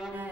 Mm-hmm.